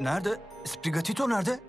Nerede? Sprigatito nerede?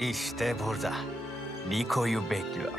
İşte burada. Niko'yu bekliyor.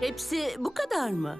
Hepsi bu kadar mı?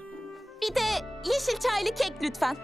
Bir de yeşil çaylı kek lütfen.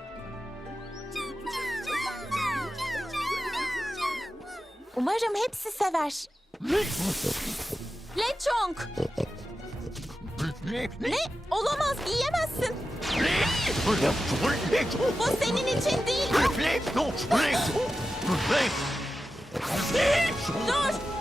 Umarım hepsi sever. Lechong. Ne? Olamaz yiyemezsin. Bu senin için değil. Dur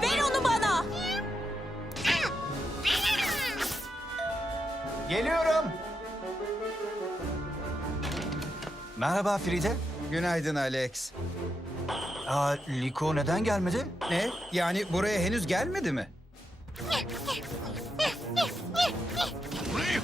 ver onu bana. Geliyorum. Merhaba Fride. Günaydın Alex. Aa, Liko neden gelmedi? Ne? Yani buraya henüz gelmedi mi?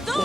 Dur.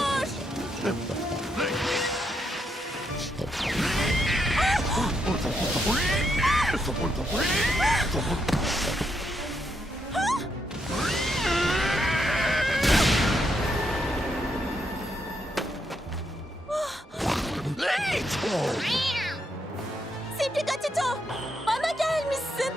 Sprigatito, bana gelmişsin.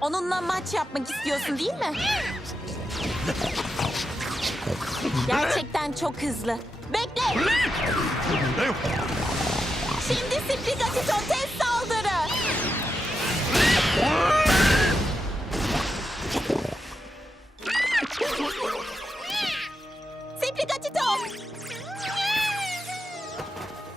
Onunla maç yapmak istiyorsun değil mi? Gerçekten çok hızlı. Bekle. Şimdi Sprigatito tez saldırı. Sprigatito.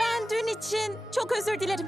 Ben dün için çok özür dilerim.